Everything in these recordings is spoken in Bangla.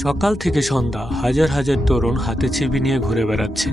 সকাল থেকে সন্ধ্যা হাজার হাজার তরুণ হাতে ছিপি নিয়ে ঘুরে বেড়াচ্ছে।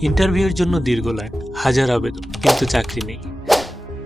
ইন্টারভিউর জন্য দীর্ঘ লাইন, হাজার আবেদন, কিন্তু চাকরি নেই।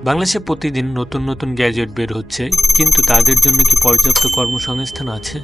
বাংলাদেশে প্রতিদিন নতুন নতুন গ্যাজেট বের হচ্ছে, কিন্তু তাদের জন্য কি পর্যাপ্ত কর্মসংস্থান আছে?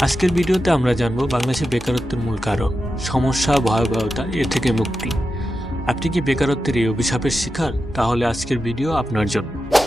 আজকের ভিডিওতে আমরা জানব বাংলাদেশে বেকারত্বের মূল কারণ, সমস্যা, ভয়াবহতা, এ থেকে মুক্তি। আপনি কি বেকারত্বের এই অভিশাপের শিকার? তাহলে আজকের ভিডিও আপনার জন্য।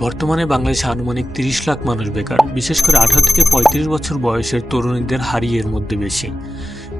বর্তমানে বাংলাদেশে আনুমানিক তিরিশ লাখ মানুষ বেকার। বিশেষ করে আঠারো থেকে পঁয়ত্রিশ বছর বয়সের তরুণীদের হারিয়ে এর মধ্যে বেশি।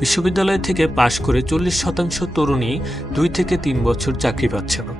বিশ্ববিদ্যালয় থেকে পাশ করে চল্লিশ শতাংশ তরুণী দুই থেকে তিন বছর চাকরি পাচ্ছে না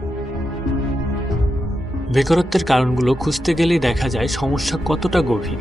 বেকারত্বের কারণগুলো খুঁজতে গেলেই দেখা যায় সমস্যা কতটা গভীর।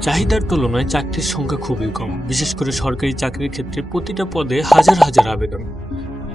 চাহিদার তুলনায় চাকরির সংখ্যা খুবই কম। বিশেষ করে সরকারি চাকরির ক্ষেত্রে প্রতিটা পদে হাজার হাজার আবেদন।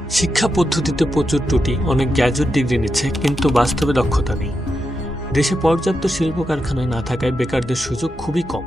শিক্ষা পদ্ধতিতে প্রচুর ত্রুটি, অনেক গ্র্যাজুয়েট ডিগ্রি নিচ্ছে, কিন্তু বাস্তবে দক্ষতা নেই। দেশে পর্যাপ্ত শিল্প কারখানায় না থাকায় বেকারদের সুযোগ খুবই কম।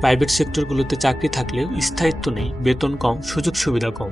প্রাইভেট সেক্টরগুলোতে চাকরি থাকলেও স্থায়িত্ব নেই, বেতন কম, সুযোগ সুবিধা কম।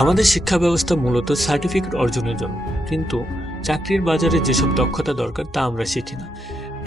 আমাদের শিক্ষা ব্যবস্থা মূলত সার্টিফিকেট অর্জনের জন্য, কিন্তু চাকরির বাজারে যেসব দক্ষতা দরকার তা আমরা শিখি না।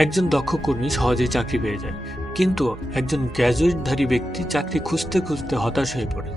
একজন দক্ষ কর্মী সহজেই চাকরি পেয়ে যায়, কিন্তু একজন গ্র্যাজুয়েটধারী ব্যক্তি চাকরি খুঁজতে খুঁজতে হতাশ হয়ে পড়ে।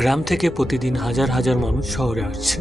গ্রাম থেকে প্রতিদিন হাজার হাজার মানুষ শহরে আসছে।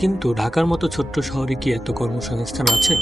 কিন্তু ঢাকার মতো ছোট্ট শহরে কি এত কর্মসংস্থান আছে?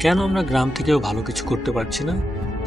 কেন আমরা গ্রাম থেকেও ভালো কিছু করতে পারছি না?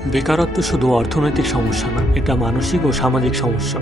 বেকারত্ব শুধু অর্থনৈতিক সমস্যা না, এটা মানসিক ও সামাজিক সমস্যা।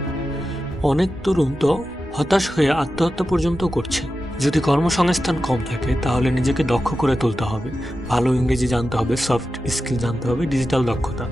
অনেক তরুণ তো হতাশ হয়ে আত্মহত্যা পর্যন্ত করছে। যদি কর্মসংস্থান কম থাকে, তাহলে নিজেকে দক্ষ করে তুলতে হবে। ভালো ইংরেজি জানতে হবে, সফট স্কিল জানতে হবে, ডিজিটাল দক্ষতা।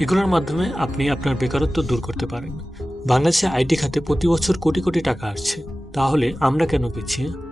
এগুলোর মাধ্যমে আপনি আপনার বেকারত্ব দূর করতে পারেন। বাংলাদেশে আইটি খাতে প্রতি বছর কোটি কোটি টাকা আসছে। তাহলে আমরা কেন পিছিয়ে?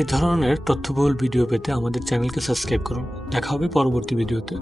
এই ধরনের তথ্যবহুল ভিডিও পেতে আমাদের চ্যানেলকে সাবস্ক্রাইব করুন। দেখা হবে পরবর্তী ভিডিওতে।